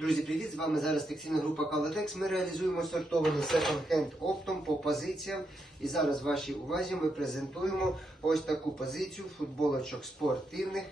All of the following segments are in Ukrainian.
Друзі, привіт! З вами зараз текстильна група Калатекс. Ми реалізуємо сортований секонд-хенд оптом по позиціям. І зараз вашій увазі ми презентуємо ось таку позицію футболочок спортивних,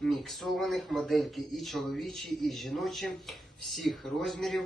міксованих, модельки і чоловічі, і жіночі, всіх розмірів.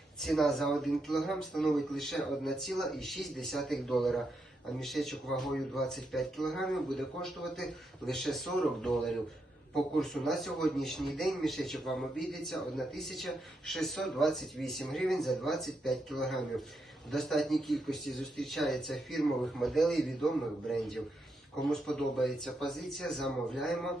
Ціна за 1 кг становить лише 1,6 долара. А мішечок вагою 25 кг буде коштувати лише 40 доларів. По курсу на сьогоднішній день мішечок вам обійдеться 1628 гривень за 25 кг. В достатній кількості зустрічається фірмових моделей відомих брендів. Кому сподобається позиція, замовляємо.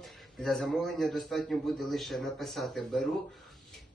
Для замовлення достатньо буде лише написати беру,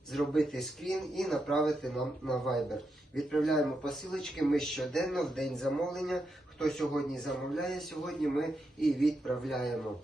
зробити скрін і направити нам на Viber. Відправляємо посилочки ми щоденно в день замовлення. Хто сьогодні замовляє, сьогодні ми і відправляємо.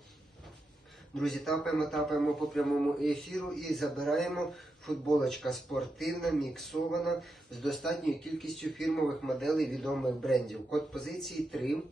Друзі, тапаємо, тапаємо по прямому ефіру і забираємо футболочка спортивна, міксована з достатньою кількістю фірмових моделей відомих брендів. Код позиції 3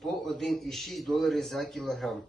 по 1,6 долари за кілограм.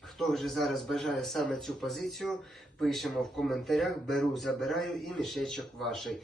Хто вже зараз бажає саме цю позицію, пишемо в коментарях, беру, забираю і мішечок ваший.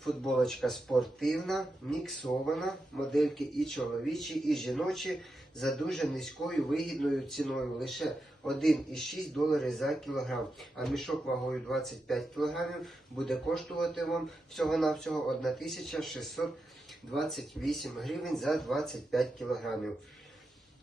Футболочка спортивна, міксована, модельки і чоловічі, і жіночі за дуже низькою вигідною ціною. Лише 1,6 долари за кілограм. А мішок вагою 25 кілограмів буде коштувати вам всього-навсього 1628 гривень за 25 кілограмів.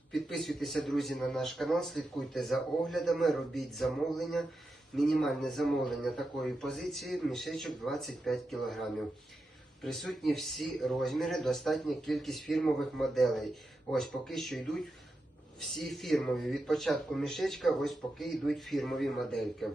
Підписуйтеся, друзі, на наш канал, слідкуйте за оглядами, робіть замовлення. Мінімальне замовлення такої позиції мішечок 25 кг. Присутні всі розміри, достатня кількість фірмових моделей. Ось поки що йдуть всі фірмові. Від початку мішечка, ось поки йдуть фірмові модельки.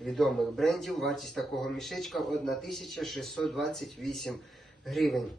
Відомих брендів. Вартість такого мішечка 1628 гривень.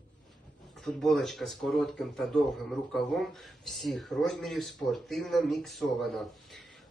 Футболочка з коротким та довгим рукавом всіх розмірів спортивна, міксована.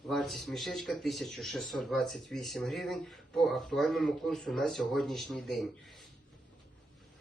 Вартість мішечка 1628 гривень по актуальному курсу на сьогоднішній день.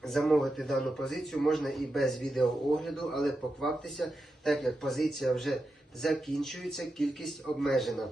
Замовити дану позицію можна і без відеоогляду, але покваптеся, так як позиція вже закінчується, кількість обмежена.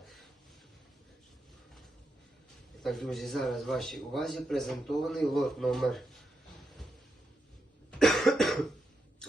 Так, друзі, зараз вашій увазі презентований лот номер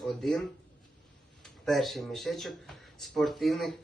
1. Перший мішечок спортивних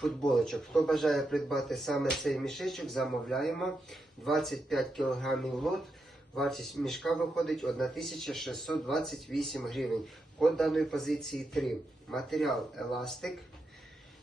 футболочок. Хто бажає придбати саме цей мішечок, замовляємо 25 кг лот. Вартість мішка виходить 1628 гривень. Код даної позиції 3. Матеріал еластик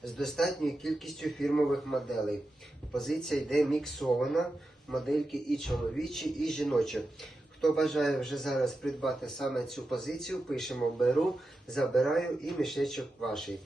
з достатньою кількістю фірмових моделей. Позиція йде міксована, модельки і чоловічі, і жіночі. Хто бажає вже зараз придбати саме цю позицію, пишемо беру, забираю і мішечок ваший.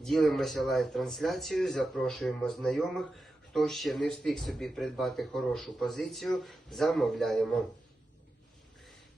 Ділимося лайв-трансляцією, запрошуємо знайомих. Хто ще не встиг собі придбати хорошу позицію, замовляємо.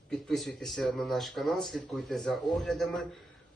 Підписуйтеся на наш канал, слідкуйте за оглядами.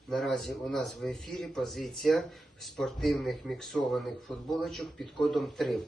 Наразі у нас в ефірі позиція спортивних міксованих футболочок під кодом 3.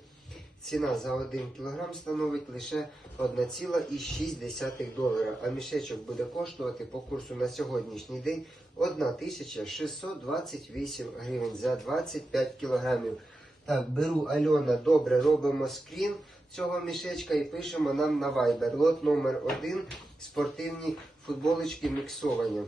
Ціна за 1 кг становить лише 1,6 долара, а мішечок буде коштувати по курсу на сьогоднішній день 1628 гривень за 25 кілограмів. Так, беру Альона, добре, робимо скрін цього мішечка і пишемо нам на Viber. Лот номер 1 спортивні футболочки міксовані.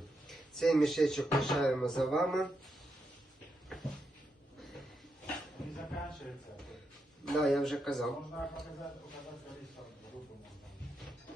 Цей мішечок лишаємо за вами. Не заканчивается. Да, я вже казав.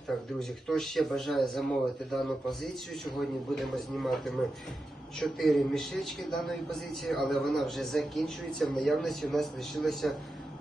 Так, друзі, хто ще бажає замовити дану позицію, сьогодні будемо знімати ми 4 мішечки даної позиції, але вона вже закінчується. В наявності у нас лишилося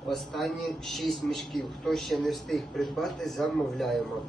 останні 6 мішків. Хто ще не встиг придбати, замовляємо.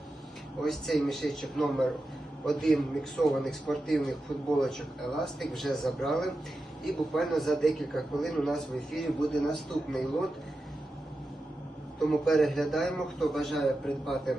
Ось цей мішечок номер 1 міксованих спортивних футболочок Еластик вже забрали. І буквально за декілька хвилин у нас в ефірі буде наступний лот. Тому переглядаємо, хто бажає придбати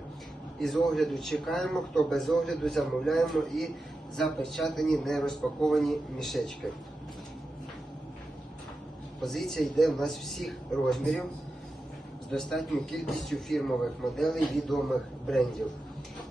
із огляду чекаємо, хто без огляду замовляємо і запечатані не розпаковані мішечки. Позиція йде в нас всіх розмірів з достатньою кількістю фірмових моделей відомих брендів.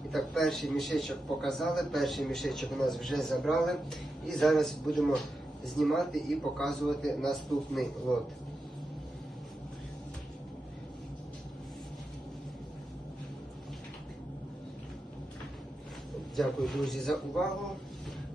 І так, перший мішечок показали, перший мішечок у нас вже забрали. І зараз будемо знімати і показувати наступний лот. Дякую, друзі, за увагу.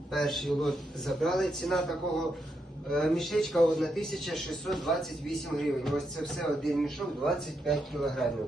Перший лот забрали. Ціна такого е, мішечка 1628 гривень. Ось це все один мішок 25 кілограмів.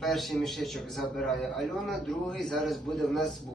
Перший мішечок забирає Альона, другий зараз буде в нас